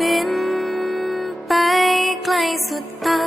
บินไปไกลสุดตา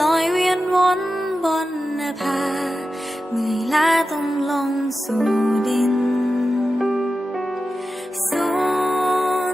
ลอยเวียนวนบนนภาเมื่อยล้าต้องลงสู่ดิน สู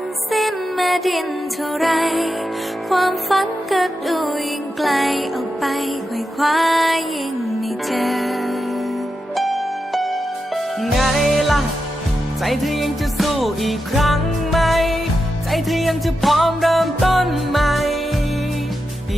ญสิ้นแม่ดินเท่าไร ความฝันก็ดูยิ่งไกลออกไปไขว่คว้ายิ่ง ใจเธอยังจะสู้อีกครั้งไหม ใจเธอยังจะพร้อมเริ่มต้นใหม่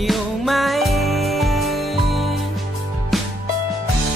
อยู่ไหม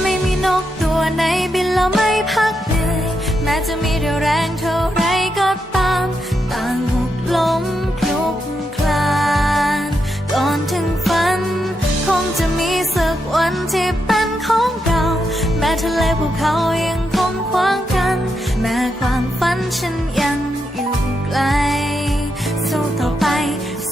ไม่มีนกตัวไหนบินแล้วไม่พักเหนื่อย แม้จะมีเรี่ยวแรงเท่าไรก็ตาม ต่างหกล้มคลุกคลาน ก่อนถึงฝัน คงจะมีสักวันที่เป็นของเรา แม้ทะเลภูเขายังคงขวาง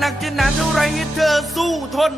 หนักจะหนาเท่าไรให้เธอสู้ทน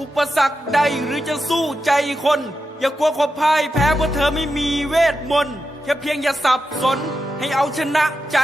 อุปสรรคใดหรือจะสู้ใจคน อย่ากลัวความพ่ายแพ้เพราะเธอไม่มีเวทมนต์แค่เพียงอย่าสับสน ให้เอาชนะใจ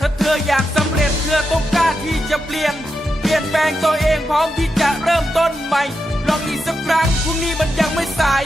ถ้าเธออยากสำเร็จเธอต้องกล้าที่จะเปลี่ยน เปลี่ยนแปลงตัวเองพร้อมที่จะเริ่มต้นใหม่ ลองอีกสักครั้งพรุ่งนี้มันยังไม่สาย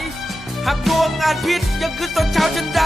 หากดวงอาทิตย์ยังขึ้นตอนเช้าฉันใด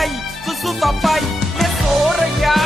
สู้ๆต่อไปและโสระยา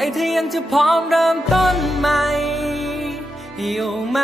ใจเธอยังจะพร้อมเริ่มต้นใหม่อยู่ไหม